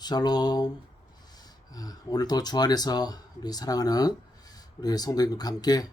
샬롬. 아, 오늘도 주 안에서 우리 사랑하는 우리 성도님들과 함께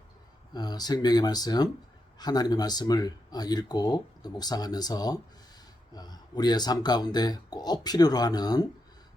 어, 생명의 말씀, 하나님의 말씀을 아, 읽고 또 묵상하면서 어, 우리의 삶 가운데 꼭 필요로 하는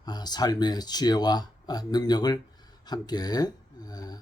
아, 삶의 지혜와 아, 능력을 함께 어,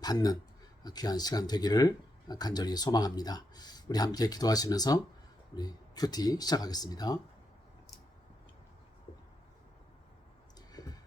받는 귀한 시간 되기를 간절히 소망합니다. 우리 함께 기도하시면서 우리 큐티 시작하겠습니다.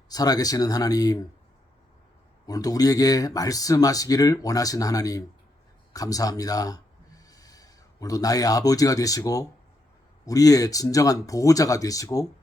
살아계시는 하나님, 오늘도 우리에게 말씀하시기를 원하시는 하나님, 감사합니다. 오늘도 나의 아버지가 되시고, 우리의 진정한 보호자가 되시고,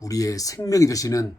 우리의 생명이 되시는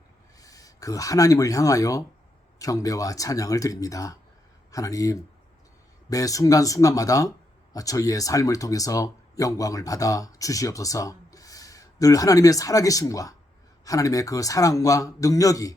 그 하나님을 향하여 경배와 찬양을 드립니다. 하나님, 매 순간순간마다 저희의 삶을 통해서 영광을 받아 주시옵소서. 늘 하나님의 살아계심과 하나님의 그 사랑과 능력이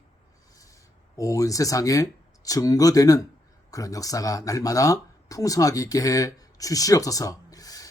온 세상에 증거되는 그런 역사가 날마다 풍성하게 있게 해 주시옵소서.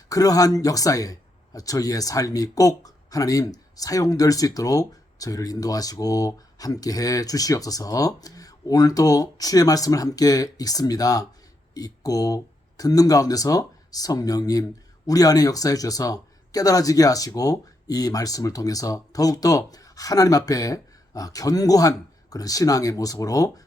그러한 역사에 저희의 삶이 꼭 하나님 사용될 수 있도록 저희를 인도하시고 함께 해 주시옵소서. 오늘 또 주의 말씀을 함께 읽습니다. 읽고 듣는 가운데서 성령님 우리 안에 역사해 주셔서 깨달아지게 하시고 이 말씀을 통해서 더욱더 하나님 앞에 아, 견고한 그런 신앙의 모습으로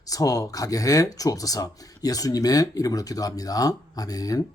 서 가게 해 주옵소서. 예수님의 이름으로 기도합니다. 아멘.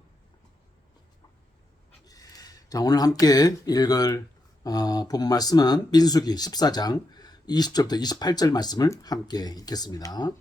자, 오늘 함께 읽을 어, 본 말씀은 민수기 14장 20절부터 28절 말씀을 함께 읽겠습니다.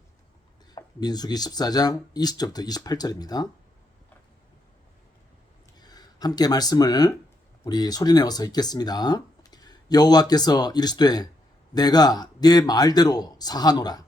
민수기 14장 20절부터 28절입니다. 함께 말씀을 우리 소리내어서 읽겠습니다. 여호와께서 이르시되 내가 네 말대로 사하노라.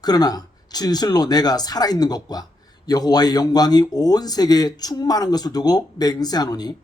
그러나 진실로 내가 살아있는 것과 여호와의 영광이 온 세계에 충만한 것을 두고 맹세하노니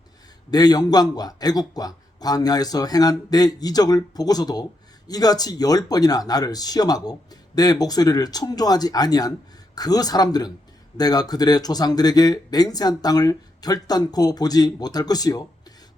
내 영광과 애국과 광야에서 행한 내 이적을 보고서도 이같이 열 번이나 나를 시험하고 내 목소리를 청종하지 아니한 그 사람들은 내가 그들의 조상들에게 맹세한 땅을 결단코 보지 못할 것이요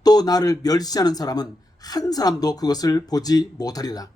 또 나를 멸시하는 사람은 한 사람도 그것을 보지 못하리라.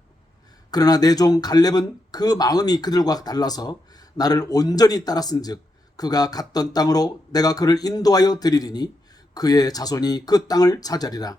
그러나 내 종 갈렙은 그 마음이 그들과 달라서 나를 온전히 따랐은즉 그가 갔던 땅으로 내가 그를 인도하여 드리리니 그의 자손이 그 땅을 차지하리라.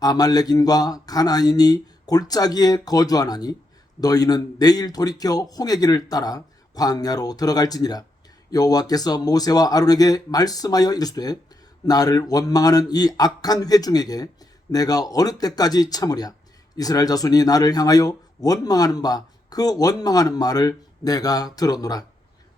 아말렉인과 가나인이 골짜기에 거주하나니 너희는 내일 돌이켜 홍해 길을 따라 광야로 들어갈지니라. 여호와께서 모세와 아론에게 말씀하여 이르시되 나를 원망하는 이 악한 회중에게 내가 어느 때까지 참으랴 이스라엘 자손이 나를 향하여 원망하는 바 그 원망하는 말을 내가 들었노라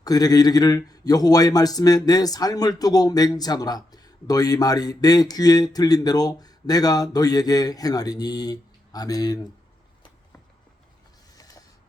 그들에게 이르기를 여호와의 말씀에 내 삶을 두고 맹세하노라 너희 말이 내 귀에 들린 대로 내가 너희에게 행하리니 아멘.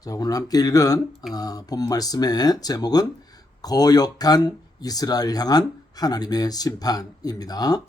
자 오늘 함께 읽은 어, 본 말씀의 제목은 거역한 이스라엘 향한 하나님의 심판입니다.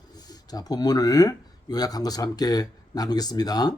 자 본문을 요약한 것을 함께 나누겠습니다.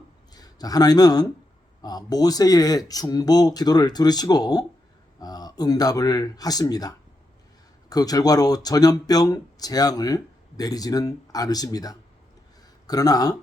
자, 하나님은 어, 모세의 중보 기도를 들으시고 어, 응답을 하십니다. 그 결과로 전염병 재앙을 내리지는 않으십니다. 그러나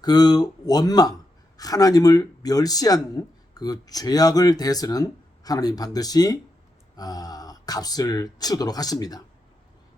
그 원망, 하나님을 멸시한 그 죄악을 대해서는 하나님 반드시 아, 값을 치르도록 하십니다.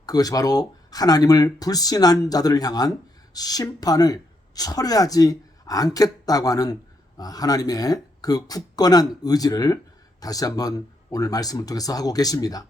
그것이 바로 하나님을 불신한 자들을 향한 심판을 철회하지 않겠다고 하는 아, 하나님의 그 굳건한 의지를 다시 한번 오늘 말씀을 통해서 하고 계십니다.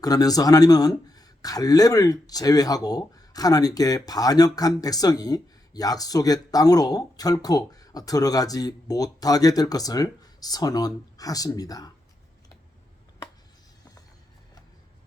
그러면서 하나님은 갈렙을 제외하고 하나님께 반역한 백성이 약속의 땅으로 결코 들어가지 못하게 될 것을 선언하십니다.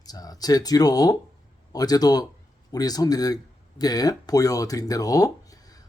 자, 제 뒤로 어제도 우리 성도들 에게 보여드린 대로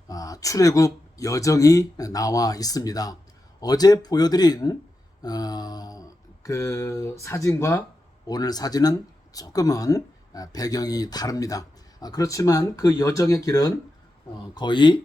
아, 출애굽 여정이 나와 있습니다. 어제 보여드린 어, 그 사진과 오늘 사진은 조금은 배경이 다릅니다. 아, 그렇지만 그 여정의 길은 어, 거의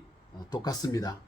똑같습니다.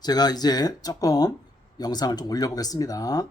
제가 이제 조금 영상을 좀 올려보겠습니다.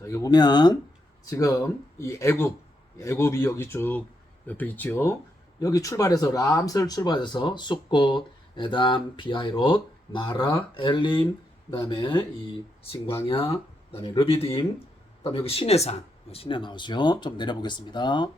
자, 이거 보면 지금 이 애굽, 애굽이 여기 쭉 옆에 있죠. 여기 출발해서 람셀 출발해서 쑥꽃, 에담, 비하이롯 마라, 엘림, 그다음에 이 신광야, 그다음에 르비딤, 그다음에 여기 신해산, 여기 신해 나오죠. 좀 내려보겠습니다.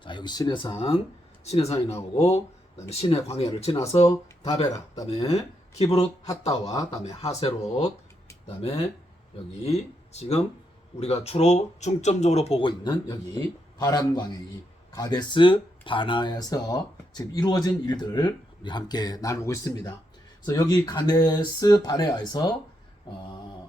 자 여기 신해산, 신해산이 나오고, 그다음에 신해 광야를 지나서 다베라, 그다음에 키브롯 핫다와, 그다음에 하세롯, 그다음에 여기 지금 우리가 주로 중점적으로 보고 있는 여기 바란 광야, 이 가데스 바나에서 지금 이루어진 일들 우리 함께 나누고 있습니다. 그래서 여기 가데스 바네아에서 어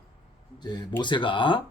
이제 모세가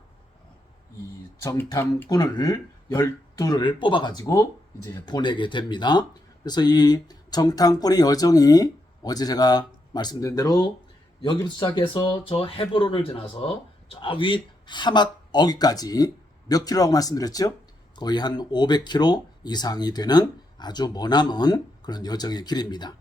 이 정탐꾼을 열두를 뽑아가지고 이제 보내게 됩니다. 그래서 이 정탐꾼의 여정이 어제 제가 말씀드린 대로 여기부터 시작해서 저 헤브론을 지나서 저 위 하맛 어기까지 몇 킬로라고 말씀드렸죠? 거의 한 500킬로 이상이 되는 아주 머나먼 그런 여정의 길입니다.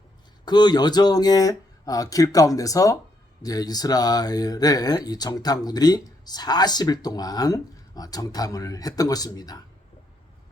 그 여정의 아, 길 가운데서 이제 이스라엘의 이 정탐꾼들이 40일 동안 어, 정탐을 했던 것입니다.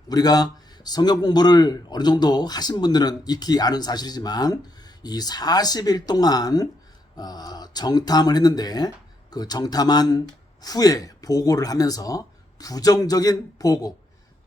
우리가 성경 공부를 어느 정도 하신 분들은 익히 아는 사실이지만 이 40일 동안 어, 정탐을 했는데 그 정탐한 후에 보고를 하면서 부정적인 보고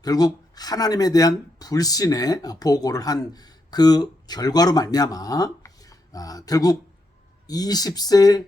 결국 하나님에 대한 불신의 어, 보고를 한 그 결과로 말미암아 아, 결국 20세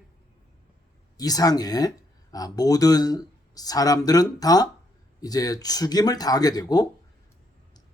이상의 아, 모든 사람들은 다 이제 죽임을 당하게 되고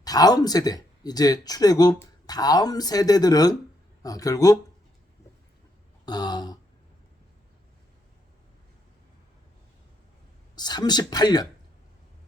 다음 세대 이제 출애굽 다음 세대들은 어, 결국 어, 38년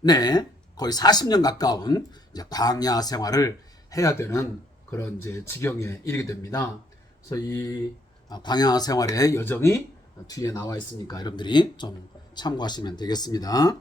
네 거의 40년 가까운 이제 광야 생활을 해야 되는 그런 이제 지경에 이르게 됩니다. 그래서 이 아, 광야 생활의 여정이 뒤에 나와 있으니까 여러분들이 좀 참고하시면 되겠습니다.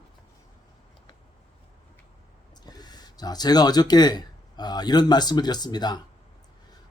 자, 제가 어저께 아, 이런 말씀을 드렸습니다.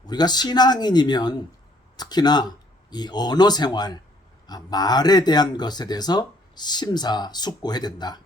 우리가 신앙인이면 특히나 이 언어 생활, 아, 말에 대한 것에 대해서 심사숙고해야 된다.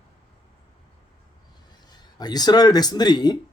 아, 이스라엘 백성들이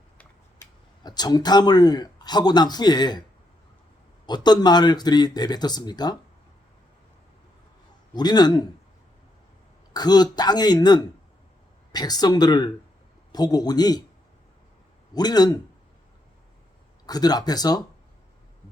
정탐을 하고 난 후에 어떤 말을 그들이 내뱉었습니까? 우리는 그 땅에 있는 백성들을 보고 오니 우리는 그들 앞에서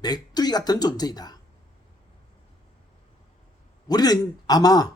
맥두기 같은 존재이다. 우리는 아마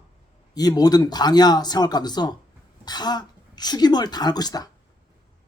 이 모든 광야 생활 가운데서 다 죽임을 당할 것이다.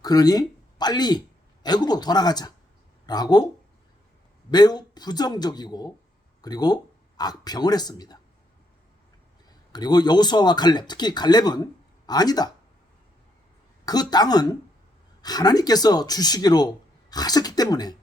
그러니 빨리 애굽으로 돌아가자. 라고 매우 부정적이고 그리고 악평을 했습니다. 그리고 여호수아와 갈렙, 특히 갈렙은 아니다. 그 땅은 하나님께서 주시기로 하셨기 때문에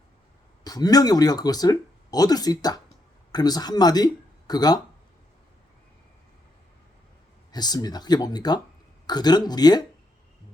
분명히 우리가 그것을 얻을 수 있다. 그러면서 한마디 그가 했습니다. 그게 뭡니까? 그들은 우리의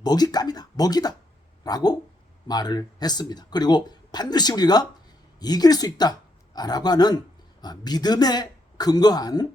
먹잇감이다. 먹이다. 라고 말을 했습니다. 그리고 반드시 우리가 이길 수 있다. 라고 하는 아, 믿음에 근거한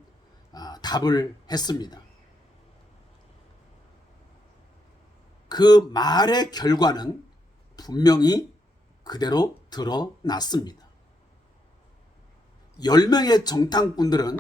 아, 답을 했습니다. 그 말의 결과는 분명히 그대로 드러났습니다. 10명의 정탐꾼들은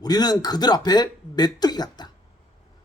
우리는 그들 앞에 메뚜기 같다.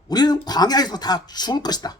우리는 광야에서 다 죽을 것이다.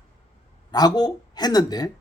라고 했는데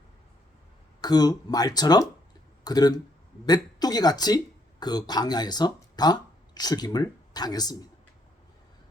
그 말처럼 그들은 메뚜기 같이 그 광야에서 다 죽임을 당했습니다.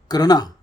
그러나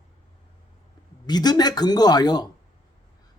믿음에 근거하여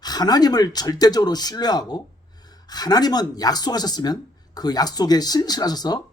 하나님을 절대적으로 신뢰하고 하나님은 약속하셨으면 그 약속에 신실하셔서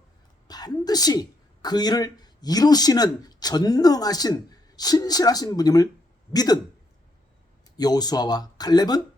반드시 그 일을 이루시는 전능하신 신실하신 분임을 믿은 여호수아와 칼렙은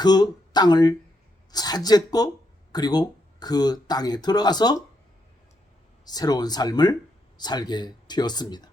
그 땅을 차지했고 그리고 그 땅에 들어가서 새로운 삶을 살게 되었습니다.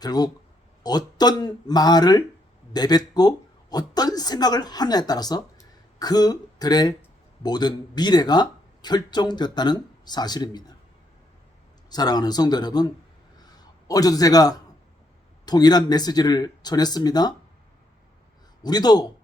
결국 어떤 말을 내뱉고 어떤 생각을 하느냐에 따라서 그들의 모든 미래가 결정되었다는 사실입니다. 사랑하는 성도 여러분, 어제도 제가 동일한 메시지를 전했습니다. 우리도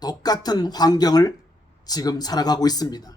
똑같은 환경을 지금 살아가고 있습니다.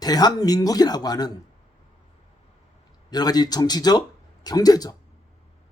대한민국이라고 하는 여러 가지 정치적, 경제적,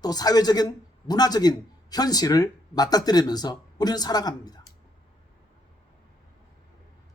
또 사회적인, 문화적인 현실을 맞닥뜨리면서 우리는 살아갑니다.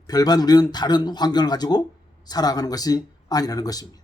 별반 우리는 다른 환경을 가지고 살아가는 것이 아니라는 것입니다.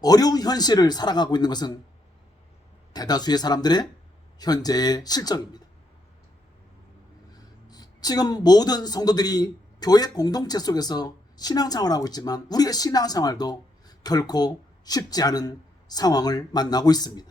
어려운 현실을 살아가고 있는 것은 대다수의 사람들의 현재의 실정입니다. 지금 모든 성도들이 교회 공동체 속에서 신앙생활을 하고 있지만 우리의 신앙생활도 결코 쉽지 않은 상황을 만나고 있습니다.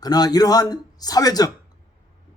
그러나 이러한 사회적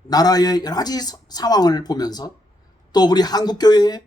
나라의 여러 가지 사- 상황을 보면서 또 우리 한국 교회의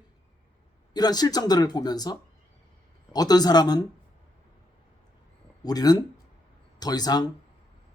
이런 실정들을 보면서 어떤 사람은 우리는 더 이상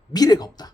미래가 없다.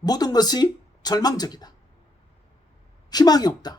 모든 것이 절망적이다. 희망이 없다.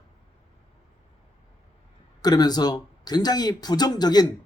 그러면서 굉장히 부정적인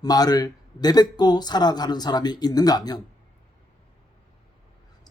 말을 내뱉고 살아가는 사람이 있는가 하면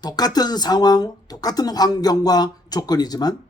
똑같은 상황, 똑같은 환경과 조건이지만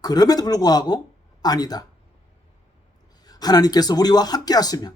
그럼에도 불구하고 아니다. 하나님께서 우리와 함께 하시면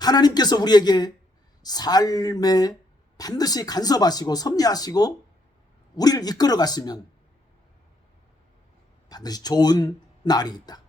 하나님께서 우리에게 삶에 반드시 간섭하시고 섭리하시고 우리를 이끌어 가시면 반드시 좋은 날이 있다.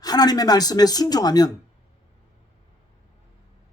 하나님의 말씀에 순종하면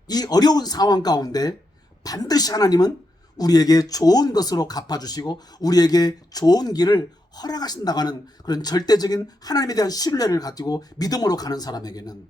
이 어려운 상황 가운데 반드시 하나님은 우리에게 좋은 것으로 갚아주시고 우리에게 좋은 길을 허락하신다고 하는 그런 절대적인 하나님에 대한 신뢰를 가지고 믿음으로 가는 사람에게는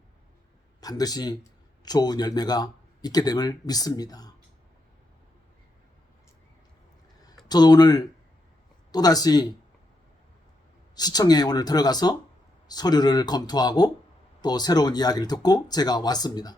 반드시 좋은 열매가 있게 됨을 믿습니다. 저도 오늘 또다시 시청에 오늘 들어가서 서류를 검토하고 또 새로운 이야기를 듣고 제가 왔습니다.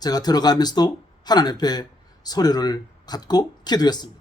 제가 들어가면서도 하나님 앞에 서류를 갖고 기도했습니다.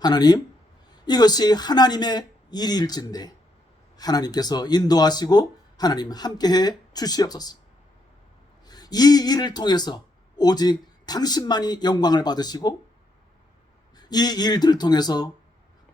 하나님, 이것이 하나님의 일일진데 하나님께서 인도하시고 하나님 함께해 주시옵소서. 이 일을 통해서 오직 당신만이 영광을 받으시고 이 일들을 통해서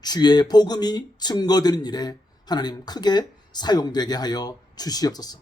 주의 복음이 증거되는 일에 하나님 크게 사용되게 하여 주시옵소서.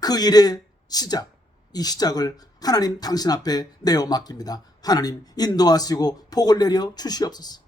그 일의 시작, 이 시작을 하나님 당신 앞에 내어 맡깁니다. 하나님 인도하시고 복을 내려 주시옵소서.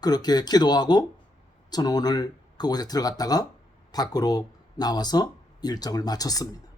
그렇게 기도하고 저는 오늘 그곳에 들어갔다가 밖으로 나와서 일정을 마쳤습니다.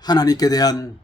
하나님께 대한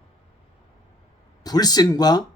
불신과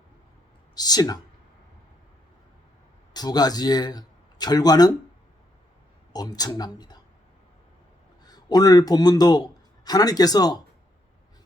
신앙 두 가지의 결과는 엄청납니다. 오늘 본문도 하나님께서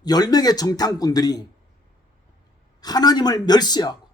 열 명의 정탐꾼들이 하나님을 멸시하고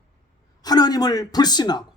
하나님을 불신하고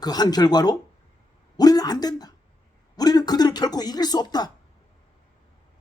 그 한 결과로 우리는 안 된다. 우리는 그들을 결코 이길 수 없다.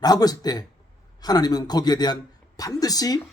라고 했을 때 하나님은 거기에 대한 반드시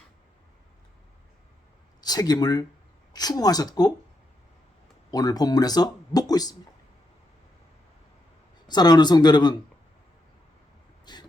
책임을 추궁하셨고 오늘 본문에서 묻고 있습니다. 사랑하는 성도 여러분,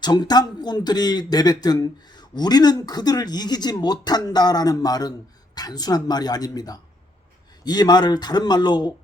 정탐꾼들이 내뱉은 우리는 그들을 이기지 못한다라는 말은 단순한 말이 아닙니다. 이 말을 다른 말로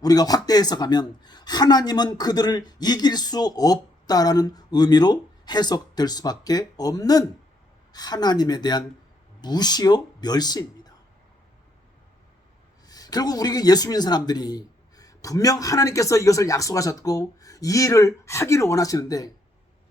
우리가 확대 해석하면 하나님은 그들을 이길 수 없다라는 의미로 해석될 수밖에 없는 하나님에 대한 무시요 멸시입니다. 결국 우리가 예수 믿는 사람들이 분명 하나님께서 이것을 약속하셨고 이 일을 하기를 원하시는데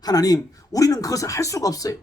하나님 우리는 그것을 할 수가 없어요.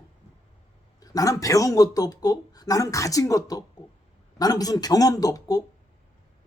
나는 배운 것도 없고 나는 가진 것도 없고 나는 무슨 경험도 없고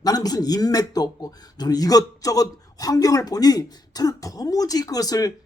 나는 무슨 인맥도 없고 저는 이것저것 환경을 보니 저는 도무지 그것을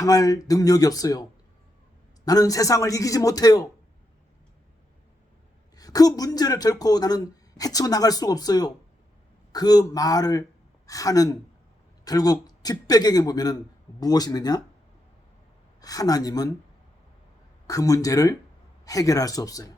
당할 능력이 없어요. 나는 세상을 이기지 못해요. 그 문제를 결코 나는 헤쳐 나갈 수가 없어요. 그 말을 하는 결국 뒷배경에 보면은 무엇이 있느냐? 하나님은 그 문제를 해결할 수 없어요.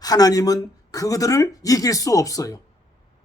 하나님은 그들을 이길 수 없어요.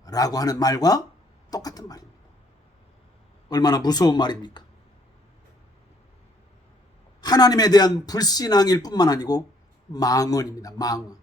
라고 하는 말과 똑같은 말입니다. 얼마나 무서운 말입니까? 하나님에 대한 불신앙일 뿐만 아니고 망언입니다. 망언.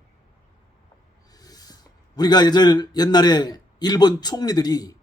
우리가 예절 옛날에 일본 총리들이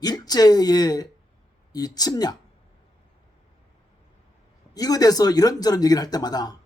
일제의 이 침략 이거 대해서 이런저런 얘기를 할 때마다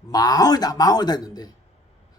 망언이다 망언이다 했는데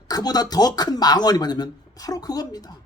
그보다 더 큰 망언이 뭐냐면 바로 그겁니다.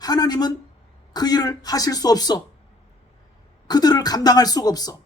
하나님은 그 일을 하실 수 없어. 그들을 감당할 수가 없어.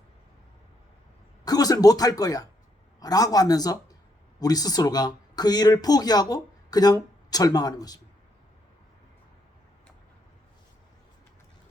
그것을 못할 거야. 라고 하면서 우리 스스로가 그 일을 포기하고 그냥 절망하는 것입니다.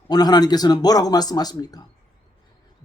오늘 하나님께서는 뭐라고 말씀하십니까?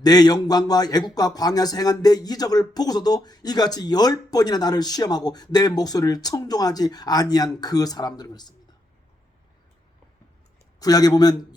내 영광과 애국과 광야에서 행한 내 이적을 보고서도 이같이 열 번이나 나를 시험하고 내 목소리를 청종하지 아니한 그 사람들을 그랬습니다. 구약에 보면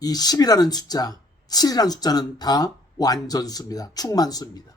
이 10이라는 숫자, 7이라는 숫자는 다 완전수입니다. 충만수입니다.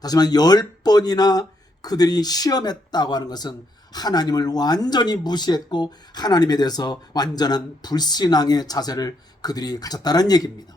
다시 말해 열 번이나 그들이 시험했다고 하는 것은 하나님을 완전히 무시했고 하나님에 대해서 완전한 불신앙의 자세를 그들이 가졌다는 얘기입니다.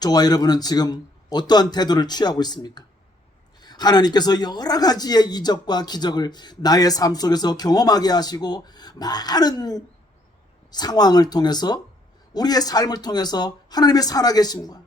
저와 여러분은 지금 어떠한 태도를 취하고 있습니까? 하나님께서 여러 가지의 이적과 기적을 나의 삶 속에서 경험하게 하시고 많은 상황을 통해서 우리의 삶을 통해서 하나님의 살아계심과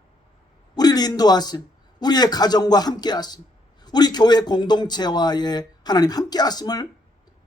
우리를 인도하심, 우리의 가정과 함께하심, 우리 교회 공동체와의 하나님 함께하심을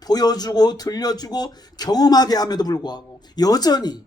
보여주고 들려주고 경험하게 함에도 불구하고 여전히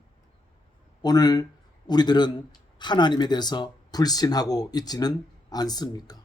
오늘 우리들은 하나님에 대해서 불신하고 있지는 않습니까?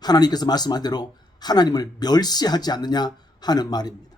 하나님께서 말씀한 대로 하나님을 멸시하지 않느냐 하는 말입니다.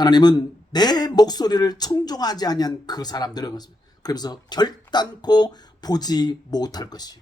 하나님은 내 목소리를 청종하지 아니한 그 사람들은 것입니다. 그러면서 결단코 보지 못할 것이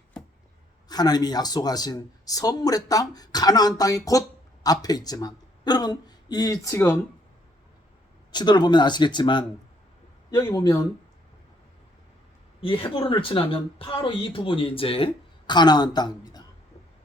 하나님이 약속하신 선물의 땅 가나안 땅이 곧 앞에 있지만 여러분 이 지금 지도를 보면 아시겠지만 여기 보면 이 헤브론을 지나면 바로 이 부분이 이제 가나안 땅입니다.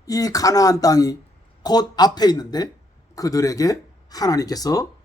이 가나안 땅이 곧 앞에 있는데 그들에게 하나님께서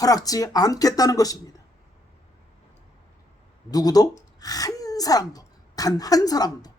허락지 않겠다는 것입니다. 누구도 한 사람도 단 한 사람도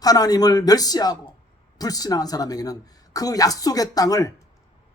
하나님을 멸시하고 불신한 사람에게는 그 약속의 땅을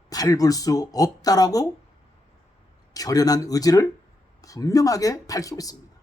밟을 수 없다라고 결연한 의지를 분명하게 밝히고 있습니다.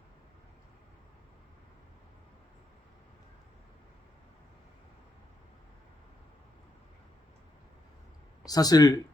사실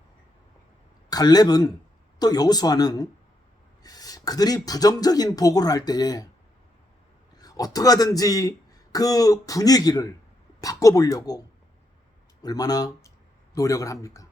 갈렙은 또 여호수아는 그들이 부정적인 보고를 할 때에 어떻게 하든지 그 분위기를 바꿔보려고 얼마나 노력을 합니까?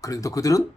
그런데도 그들은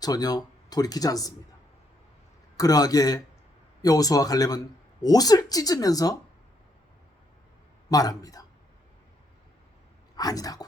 전혀 돌이키지 않습니다. 그러하게 여호수아 갈렙은 옷을 찢으면서 말합니다. 아니다고.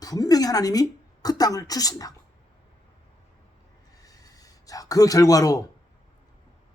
분명히 하나님이 그 땅을 주신다고. 자, 그 결과로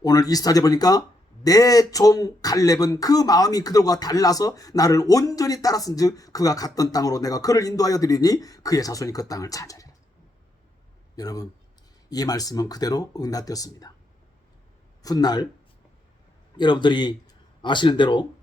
오늘 이스타에 보니까 내 종 갈렙은 그 마음이 그들과 달라서 나를 온전히 따랐은즉 그가 갔던 땅으로 내가 그를 인도하여 드리니 그의 자손이 그 땅을 차지하리라. 여러분, 이 말씀은 그대로 응답되었습니다. 훗날 여러분들이 아시는 대로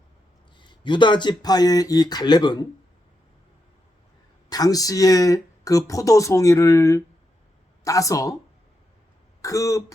유다 지파의 이 갈렙은 당시에 그 포도송이를 따서 그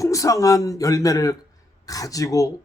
풍성한 열매를 가지고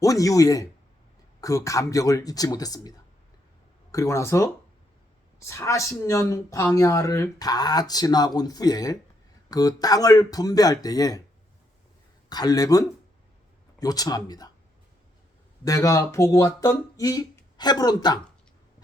온 이후에 그 감격을 잊지 못했습니다. 그리고 나서 40년 광야를 다 지나고 온 후에 그 땅을 분배할 때에 갈렙은 요청합니다. 내가 보고 왔던 이 헤브론 땅,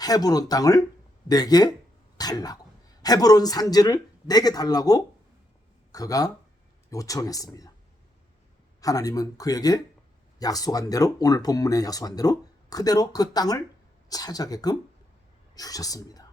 헤브론 땅을 내게 달라고. 헤브론 산지를 내게 달라고 그가 요청했습니다. 하나님은 그에게 약속한 대로 오늘 본문에 약속한 대로 그대로 그 땅을 차지하게끔 주셨습니다.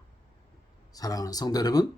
사랑하는 성도 여러분,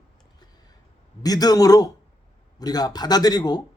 믿음으로 우리가 받아들이고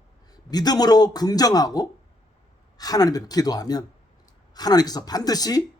믿음으로 긍정하고 하나님께 기도하면 하나님께서 반드시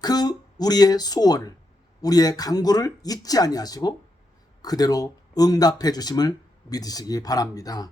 그 우리의 소원을 우리의 간구를 잊지 아니하시고 그대로 응답해 주심을 믿으시기 바랍니다.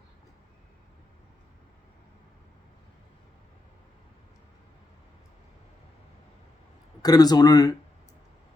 그러면서 오늘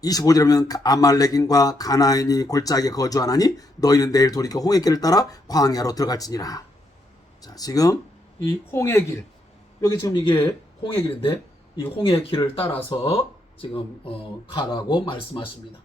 25절에 보면 아말렉인과 가나인이 골짜기에 거주하나니 너희는 내일 돌이켜 홍해 길을 따라 광야로 들어갈지니라. 자, 지금 이 홍해 길 여기 지금 이게 홍해 길인데 이 홍해 길을 따라서 지금 어, 가라고 말씀하십니다.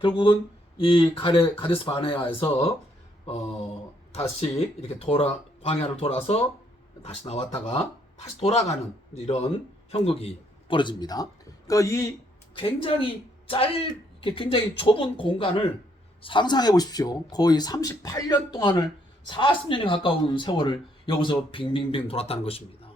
결국은 이 가데, 가데스 바네아에서 어, 다시 이렇게 돌아 광야를 돌아서 다시 나왔다가 다시 돌아가는 이런 형국이 벌어집니다. 그러니까 이 굉장히 짧, 굉장히 좁은 공간을 상상해 보십시오. 거의 38년 동안을 40년에 가까운 세월을 여기서 빙빙빙 돌았다는 것입니다.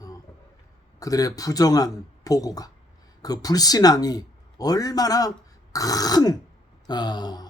어, 그들의 부정한 보고가 그 불신앙이 얼마나 큰 어,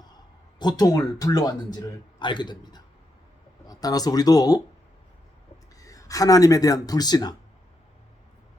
고통을 불러왔는지를 알게 됩니다. 따라서 우리도 하나님에 대한 불신앙,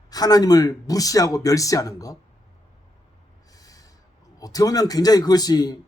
하나님을 무시하고 멸시하는 것, 어떻게 보면 굉장히 그것이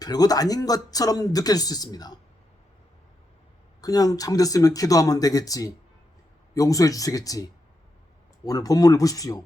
별것 아닌 것처럼 느껴질 수 있습니다. 그냥 잘못했으면 기도하면 되겠지. 용서해 주시겠지. 오늘 본문을 보십시오.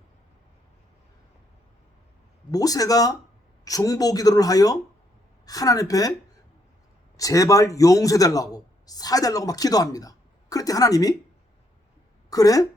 모세가 중보 기도를 하여 하나님 앞에 제발 용서해 달라고 사해 달라고 막 기도합니다. 그랬더니 하나님이 그래?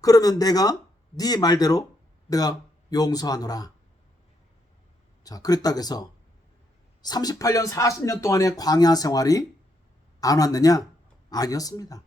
그러면 내가 네 말대로 내가 용서하노라. 자, 그랬다고 해서 38년 40년 동안의 광야 생활이 안 왔느냐? 아니었습니다.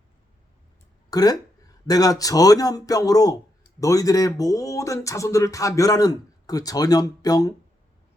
그래? 내가 전염병으로 너희들의 모든 자손들을 다 멸하는 그 전염병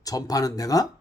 전파는 내가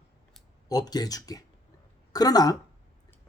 없게 해줄게. 그러나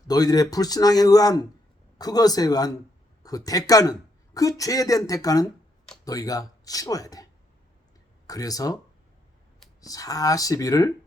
너희들의 불신앙에 의한 그것에 의한 그 대가는 그 죄에 대한 대가는 너희가 치러야 돼. 그래서 40일을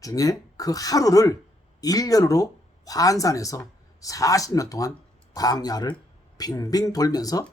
중에 그 하루를 1년으로 환산해서 40년 동안 광야를 빙빙 돌면서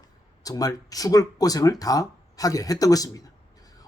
정말 죽을 고생을 다 하게 했던 것입니다.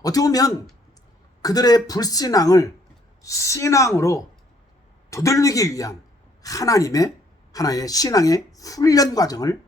어떻게 보면 그들의 불신앙을 신앙으로 되돌리기 위한 하나님의 하나의 신앙의 훈련 과정을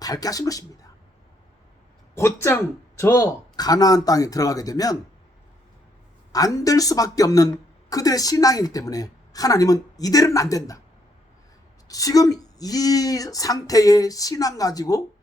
밟게 하신 것입니다. 곧장 저 가나안 땅에 들어가게 되면 안 될 수밖에 없는 그들의 신앙이기 때문에 하나님은 이대로는 안 된다. 지금 이 상태의 신앙 가지고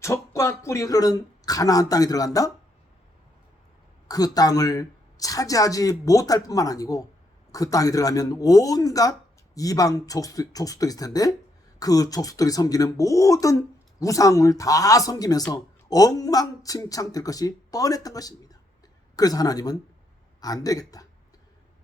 적과 꿀이 흐르는 가나안 땅에 들어간다? 그 땅을 차지하지 못할 뿐만 아니고 그 땅에 들어가면 온갖 이방 족수, 족속들이 있을 텐데 그 족속들이 섬기는 모든 우상을 다 섬기면서 엉망진창 될 것이 뻔했던 것입니다. 그래서 하나님은 안 되겠다.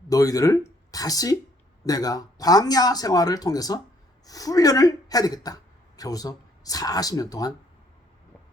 너희들을 다시 내가 광야 생활을 통해서 훈련을 해야 되겠다. 겨우서 40년 동안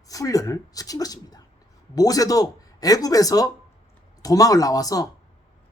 훈련을 시킨 것입니다. 모세도 애굽에서 도망을 나와서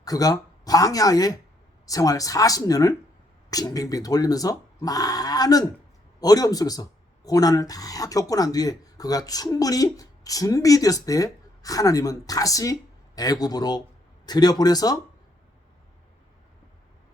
그가 광야의 생활 40년을 빙빙빙 돌리면서 많은 어려움 속에서 고난을 다 겪고 난 뒤에 그가 충분히 준비되었을 때 하나님은 다시 애굽으로 들여보내서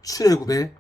출애굽의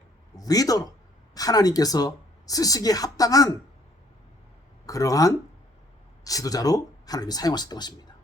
리더로 하나님께서 쓰시기에 합당한 그러한 지도자로 하나님이 사용하셨던 것입니다.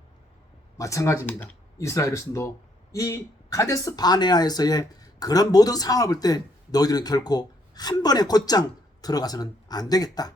마찬가지입니다. 이스라엘 백성도 이 가데스 바네아에서의 그런 모든 상황을 볼 때 너희들은 결코 한 번에 곧장 들어가서는 안 되겠다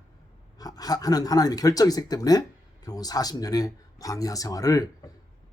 하- 하는 하나님의 결정이 있기 때문에 결국 40년의 광야 생활을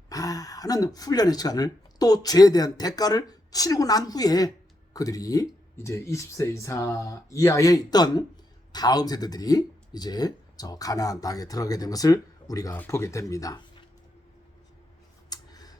많은 훈련의 시간을 또 죄에 대한 대가를 치르고 난 후에 그들이 이제 20세 이사 이하에 있던 다음 세대들이 이제 저 가나안 땅에 들어가게 된 것을 우리가 보게 됩니다.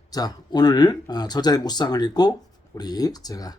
자, 오늘 어, 저자의 묵상을 읽고 우리 제가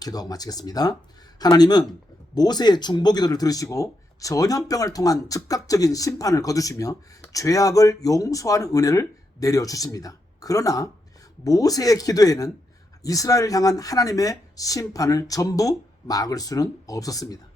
기도하고 마치겠습니다. 하나님은 모세의 중보 기도를 들으시고 전염병을 통한 즉각적인 심판을 거두시며 죄악을 용서하는 은혜를 내려 주십니다. 그러나 모세의 기도에는 이스라엘을 향한 하나님의 심판을 전부 막을 수는 없었습니다.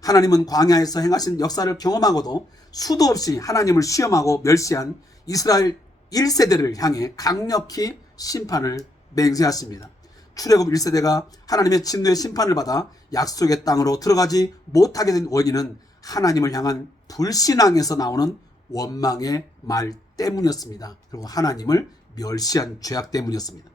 하나님은 광야에서 행하신 역사를 경험하고도 수도 없이 하나님을 시험하고 멸시한 이스라엘 1세대를 향해 강력히 심판을 맹세하십니다. 출애굽 1세대가 하나님의 진노의 심판을 받아 약속의 땅으로 들어가지 못하게 된 원인은 하나님을 향한 불신앙에서 나오는 원망의 말 때문이었습니다. 그리고 하나님을 멸시한 죄악 때문이었습니다.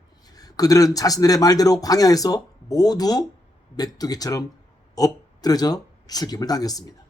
그들은 자신들의 말대로 광야에서 모두 메뚜기처럼 엎드려져 죽임을 당했습니다.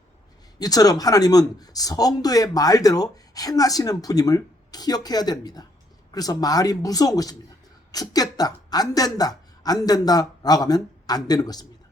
이처럼 하나님은 성도의 말대로 행하시는 분임을 기억해야 됩니다. 그래서 말이 무서운 것입니다. 죽겠다, 안 된다, 안 된다 라고 하면 안 되는 것입니다.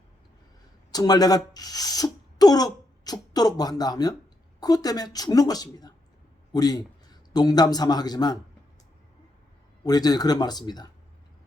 정말 내가 죽도록, 죽도록 뭐 한다 하면 그것 때문에 죽는 것입니다. 우리 농담 삼아 하지만 우리 예전에 그런 말 했습니다.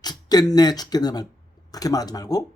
죽겠네, 죽겠네 말, 그렇게 말하지 말고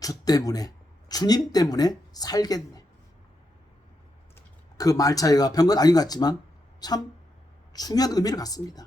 주 때문에, 주님 때문에 살겠네. 그 말 차이가 별건 아닌 것 같지만 참 중요한 의미를 갖습니다.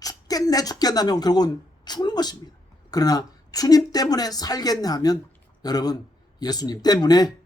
죽겠네, 죽겠네 하면 결국은 죽는 것입니다. 그러나 주님 때문에 살겠네 하면 여러분 예수님 때문에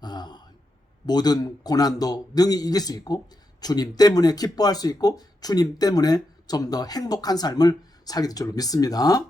어, 모든 고난도 능히 이길 수 있고 주님 때문에 기뻐할 수 있고 주님 때문에 좀 더 행복한 삶을 살게 될 줄로 믿습니다.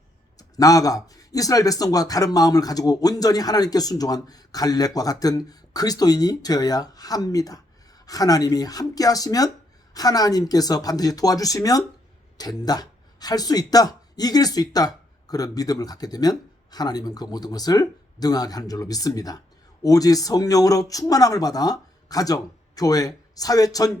나아가 이스라엘 백성과 다른 마음을 가지고 온전히 하나님께 순종한 갈렙과 같은 그리스도인이 되어야 합니다. 하나님이 함께 하시면 하나님께서 반드시 도와주시면 된다. 할 수 있다. 이길 수 있다. 그런 믿음을 갖게 되면 하나님은 그 모든 것을 능하게 하는 줄로 믿습니다. 오직 성령으로 충만함을 받아 가정, 교회, 사회 전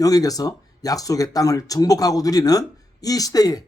영역에서 약속의 땅을 정복하고 누리는 이 시대에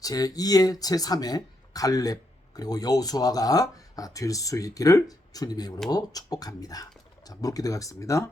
제2의 제3의 갈렙 그리고 여호수아가 될 수 있기를 주님의 이름으로 축복합니다. 자, 무릎 기도하겠습니다.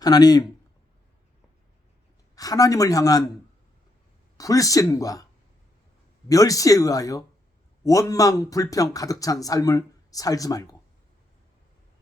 하나님 하나님을 향한 불신과 멸시에 의하여 원망 불평 가득 찬 삶을 살지 말고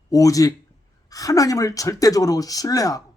오직 하나님을 절대적으로 신뢰하고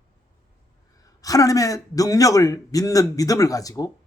하나님의 능력을 믿는 믿음을 가지고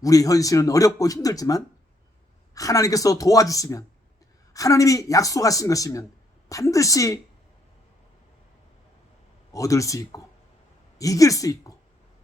우리 현실은 어렵고 힘들지만 하나님께서 도와주시면 하나님이 약속하신 것이면 반드시 얻을 수 있고 이길 수 있고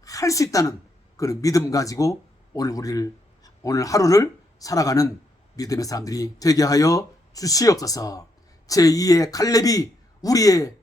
할 수 있다는 그런 믿음 가지고 오늘 우리를 오늘 하루를 살아가는 믿음의 사람들이 되게 하여 주시옵소서. 제2의 갈렙이 우리의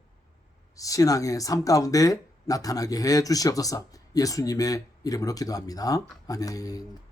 신앙의 삶 가운데 나타나게 해 주시옵소서. 예수님의 이름으로 기도합니다. 아멘.